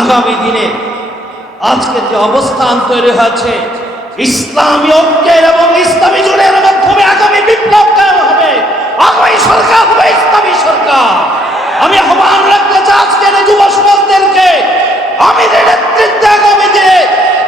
আগামী দিনে আজকে যে অবস্থান তৈরি হয়েছে, ইসলামী ঐক্যের এবং ইসলামী জোটের মাধ্যমে আগামী বিপ্লব কায়েম হবে। আগামী সরকার হবে ইসলামী সরকার। আমি আহ্বান রাখতে চাই আজকের যুব সমাজদেরকে। আমি নেতৃত্বে আগামী দিনে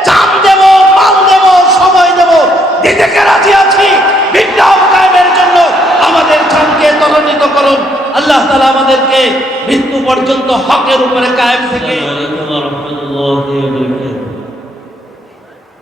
চান দেব, মাল দেব, সময় দেব, দিতে রাজি আছি? বিপ্লব কায়েমের জন্য আমাদের চানকে ত্বরান্বিত করুন। আল্লাহ তালা আমাদেরকে মৃত্যু পর্যন্ত হকের উপরে কায়েম থেকে।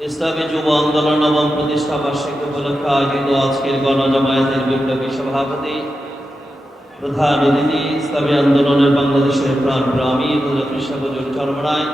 ইসলামী যুব আন্দোলন নবম প্রতিষ্ঠা বার্ষিকী উপলক্ষে আয়োজিত আজকের গণজমায়েতের বিপ্লবী সভাপতি, প্রধান অতিথি, ইসলামী আন্দোলনের বাংলাদেশের প্রাণ প্রামী ফিসাবজুর চরমনায়,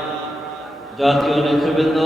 জাতীয় নেতৃবৃন্দ,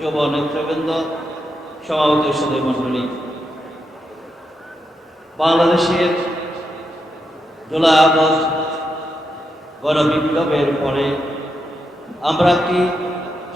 যুব নেতৃবৃন্দ সভাপতি সদয় মণ্ডলী বাংলাদেশের জুলাই আগস্ট গণবিপ্লবের পরে আমরা একটি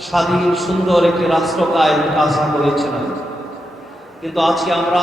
স্বাধীন, সুন্দর একটি রাষ্ট্র কায়েমের আশা করেছিলাম। কিন্তু আজকে আমরা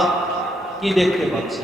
কি দেখতে পাচ্ছি?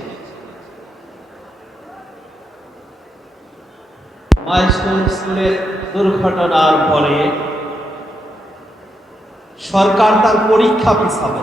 স্কুলের দুর্ঘটনার পরে সরকার তার পরীক্ষা পিছাবে।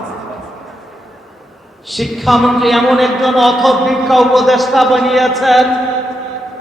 শিক্ষামন্ত্রী এমন একজন অথবিজ্ঞা উপদেষ্টা বানিয়েছেন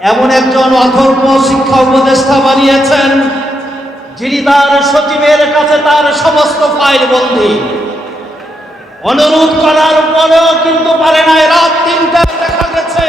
এমন একজন অথর্ব শিক্ষা উপদেষ্টা বানিয়েছেন, যিনি তার সচিবের কাছে তার সমস্ত ফাইল বন্দি। অনুরোধ করার পরেও কিন্তু পারে নাই, রাত তিনটায় দেখা গেছে,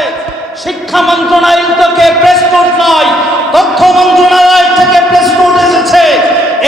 শিক্ষা মন্ত্রণালয় থেকে প্রেস নোট নয়, তথ্য মন্ত্রণালয় থেকে প্রেস নোট এসেছে।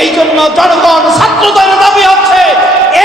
এই জন্য জনগণ, ছাত্রদের দাবি হচ্ছে,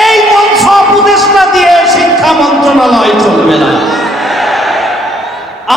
এই মঞ্চ উপদেষ্টা দিয়ে শিক্ষা মন্ত্রণালয় চলবে না।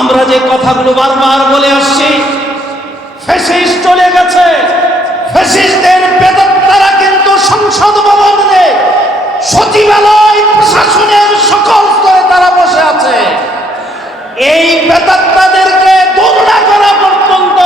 আমরা যে কথাগুলো বারবার বলে আসছি ফেসিস চলে গেছে। ফেসিসদের বেদত্তারা কিন্তু সংসদ ভবনে সচিবালয় প্রশাসনের সকল স্তরে তারা বসে আছে। এই বেদত্তাদেরকে দৌড়া করা পর্যন্ত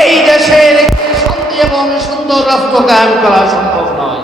এই দেশের শান্তি এবং সুন্দর রাষ্ট্র কায়েম করা সম্ভব নয়।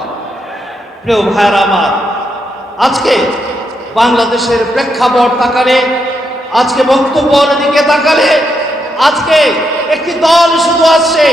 প্রিয় ভাইয়ের আমার, আজকে বাংলাদেশের প্রেক্ষাপট তাকালে আজকে বক্তব্যের দিকে তাকালে, আজকে একটি দল শুধু আসছে,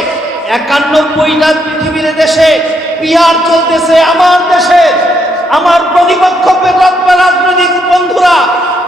একানব্বইটা পৃথিবীর দেশে পিয়ার চলতেছে আমার দেশে। আমার প্রতিপক্ষ রাজনৈতিক বন্ধুরা,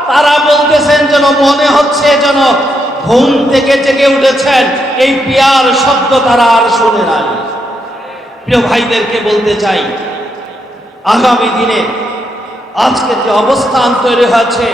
তারা বলতেছেন যেন মনে হচ্ছে যেন ঘুম থেকে জেগে উঠেছেন। এই পিয়ার শব্দ তারা আর শোনে নাই। প্রিয় ভাইদেরকে বলতে চাই, আগামী দিনে আজকে যে অবস্থান তৈরি হয়েছে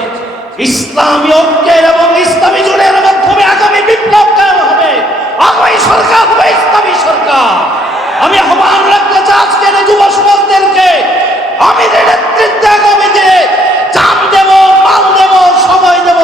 ইসলামী ঐক্যের এবং ইসলামী জোটের মাধ্যমে আগামী বিপ্লব কায়েম হবে। আগামী সরকার হবে ইসলামী সরকার। আমি আহ্বান রাখতে চাই আজকের যুব সমাজদেরকে। আমি যে নেতৃত্বে আগামী দিনে চান দেব, মাল দেব, সময় দেব,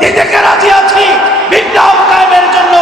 নিজেকে রাজি আছি। বিপ্লব কায়েমের জন্য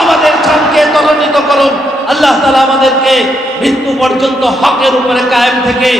আমাদের চানকে ত্বরান্বিত করুন। আল্লাহ তালা আমাদেরকে মৃত্যু পর্যন্ত হকের উপরে কায়েম থেকে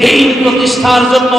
দিন প্রতিষ্ঠার জন্য,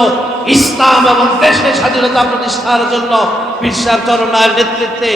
ইসলাম এবং দেশের স্বাধীনতা প্রতিষ্ঠার জন্য বিশ্বাস চরণার নেতৃত্বে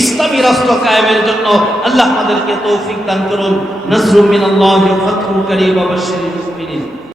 ইসলামী রাষ্ট্র কায়েমের জন্য আল্লাহ আমাদেরকে তৌফিক দান করুন। নজরুল মিনাল্লাহ ওয়া ফাতহুল কারীম ওয়া মুমিনিন।